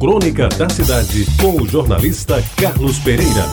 Crônica da Cidade, com o jornalista Carlos Pereira.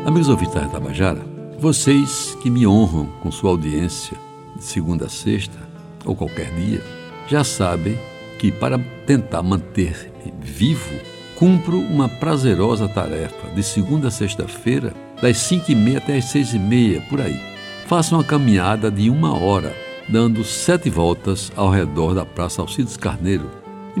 Amigos ouvintes da Tabajara, vocês que me honram com sua audiência de segunda a sexta, ou qualquer dia, já sabem que para tentar manter vivo, cumpro uma prazerosa tarefa de segunda a sexta-feira, das cinco e meia até as seis e meia, por aí. Faço uma caminhada de uma hora, dando sete voltas ao redor da Praça Alcides Carneiro, em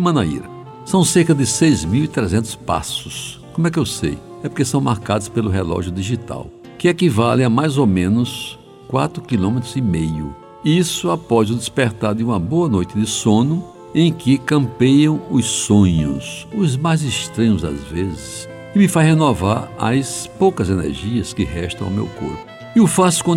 Manaíra. São cerca de 6.300 passos. Como é que eu sei? É porque são marcados pelo relógio digital, que equivale a mais ou menos 4,5 km. Isso após o despertar de uma boa noite de sono em que campeiam os sonhos, os mais estranhos às vezes, e me faz renovar as poucas energias que restam ao meu corpo. E o faço com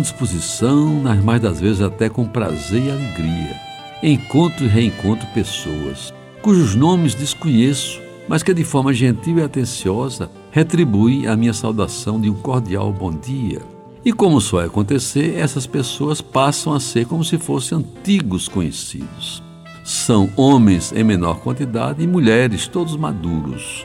disposição, nas mais das vezes até com prazer e alegria. Encontro e reencontro pessoas, cujos nomes desconheço, mas que de forma gentil e atenciosa retribui a minha saudação de um cordial bom dia. E como só vai acontecer, essas pessoas passam a ser como se fossem antigos conhecidos. São homens em menor quantidade e mulheres, todos maduros.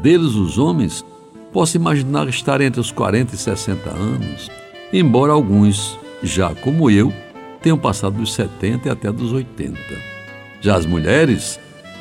Deles, os homens, posso imaginar estar entre os 40 e 60 anos, embora alguns, já como eu, tenham passado dos 70 e até dos 80. Já as mulheres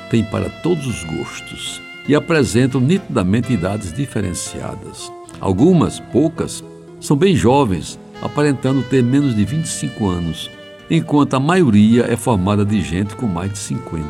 tem para todos os gostos e apresentam nitidamente idades diferenciadas. Algumas, poucas, são bem jovens, aparentando ter menos de 25 anos, enquanto a maioria é formada de gente com mais de 50.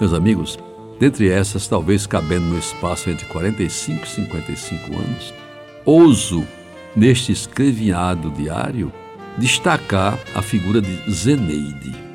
Meus amigos, dentre essas, talvez cabendo no espaço entre 45 e 55 anos, ouso, neste escrevinhado diário, destacar a figura de Zeneide.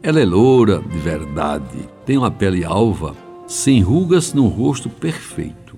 Ela é loura de verdade, tem uma pele alva, sem rugas num rosto perfeito,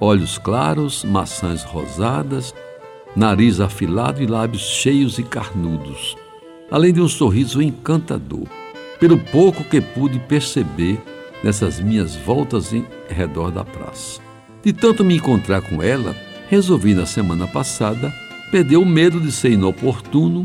olhos claros, maçãs rosadas, nariz afilado e lábios cheios e carnudos, além de um sorriso encantador. Pelo pouco que pude perceber nessas minhas voltas em redor da praça. De tanto me encontrar com ela, resolvi na semana passada perder o medo de ser inoportuno,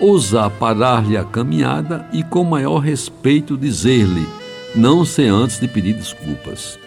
ousar parar-lhe a caminhada e, com maior respeito, dizer-lhe não sem antes de pedir desculpas.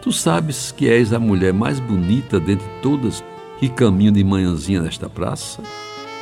Tu sabes que és a mulher mais bonita dentre todas que caminham de manhãzinha nesta praça?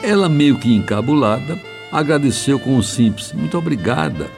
Ela, meio que encabulada, agradeceu com um simples muito obrigada,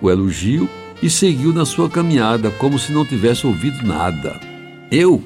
o elogio e seguiu na sua caminhada como se não tivesse ouvido nada. Eu,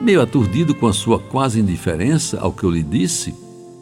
meio aturdido com a sua quase indiferença ao que eu lhe disse,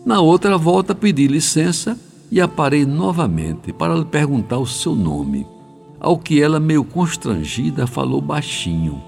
na outra volta pedi licença e aparei novamente para lhe perguntar o seu nome ao que ela, meio constrangida, falou baixinho.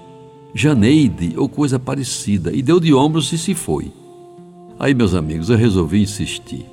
Janeide ou coisa parecida, e deu de ombros e se foi. Aí, meus amigos, eu resolvi insistir.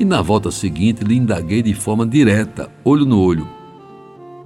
E na volta seguinte lhe indaguei de forma direta, olho no olho.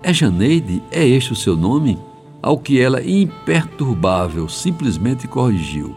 É Janeide? É este o seu nome? Ao que ela, imperturbável, simplesmente corrigiu.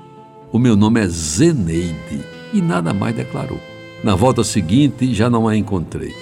O meu nome é Zeneide. E nada mais declarou. Na volta seguinte, já não a encontrei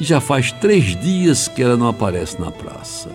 e já faz três dias que ela não aparece na praça.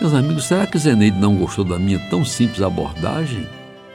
Meus amigos, será que Zeneide não gostou da minha tão simples abordagem?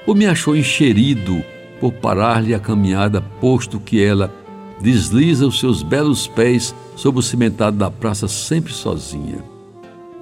Ou me achou encherido por parar-lhe a caminhada, posto que ela desliza os seus belos pés sobre o cimentado da praça sempre sozinha?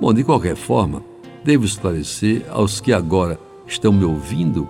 Bom, de qualquer forma, devo esclarecer aos que agora estão me ouvindo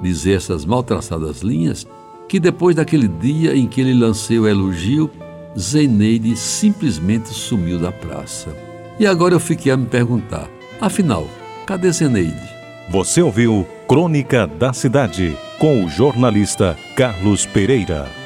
dizer essas mal traçadas linhas que depois daquele dia em que ele lancei o elogio Zeneide simplesmente sumiu da praça. E agora eu fiquei a me perguntar: afinal, cadê Zeneide? Você ouviu Crônica da Cidade com o jornalista Carlos Pereira.